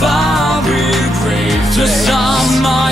fiery grave. Just on my